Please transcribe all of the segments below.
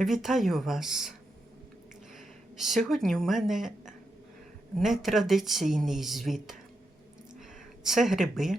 Вітаю вас. Сьогодні в мене нетрадиційний звіт. Це гриби,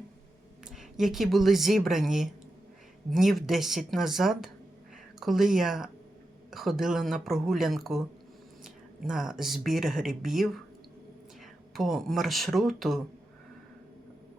які були зібрані днів 10 назад, коли я ходила на прогулянку на збір грибів по маршруту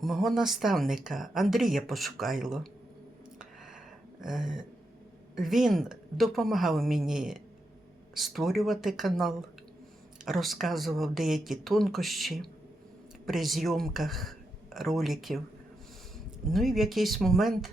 мого наставника Андрія Пошукайло. Він допомагав мені створювати канал, розказував деякі тонкощі при зйомках роликів. Ну і в якийсь момент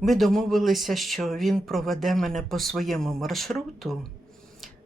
ми домовилися, що він проведе мене по своєму маршруту,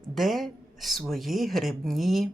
де свої грибні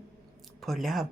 поля.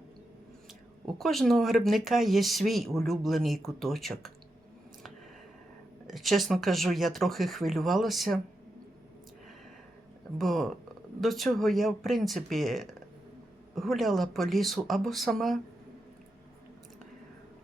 У кожного грибника є свій улюблений куточок. Чесно кажу, я трохи хвилювалася, бо до цього я, в принципі, гуляла по лісу або сама,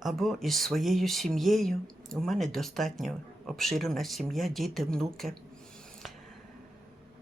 або із своєю сім'єю. У мене достатньо обширена сім'я, діти, внуки.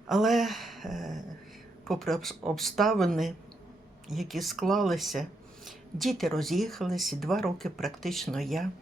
Але, е, попри обставини, які склалися, діти роз'їхались, і два роки практично я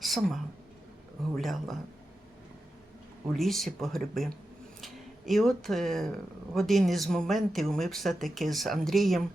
сама гуляла у лісі по гриби. І от е, в один із моментів ми все-таки з Андрієм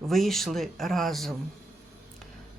вийшли разом.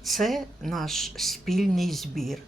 Це наш спільний збір.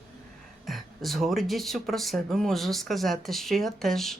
З гордістю про себе можу сказати, що я теж,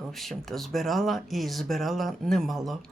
в общем-то, збирала і збирала немало.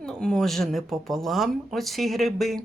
Ну, може, не пополам оці гриби,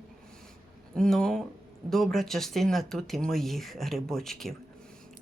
але добра частина тут і моїх грибочків.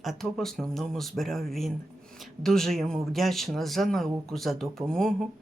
А то в основному збирав він. Дуже йому вдячна за науку, за допомогу.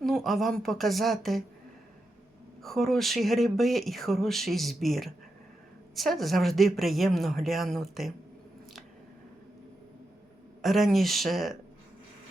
Ну, а вам показати хороші гриби і хороший збір. Це завжди приємно глянути. Раніше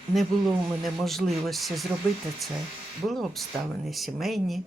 не було в мене можливості зробити це. Були обставини сімейні.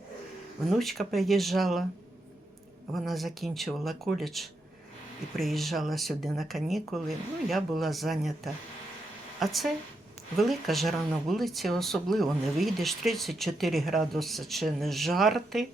Внучка приїжджала, вона закінчувала коледж і приїжджала сюди на канікули. Ну, я була зайнята. А це велика жара на вулиці, особливо не вийдеш. 34 градуси чи не жарти.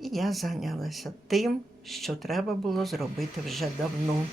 І я зайнялася тим, що треба було зробити вже давно.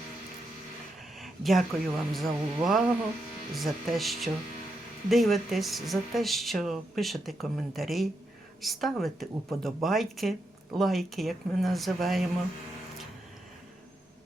Дякую вам за увагу, за те, що дивитесь, за те, що пишете коментарі, ставите уподобайки, лайки, як ми називаємо.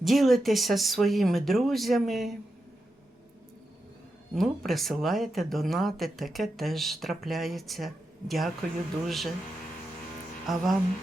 Ділитеся з своїми друзями. Ну, присилаєте донати, таке теж трапляється. Дякую дуже. А вам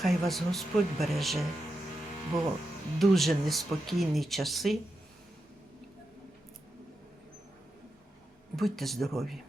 хай вас Господь береже, бо дуже неспокійні часи. Будьте здорові!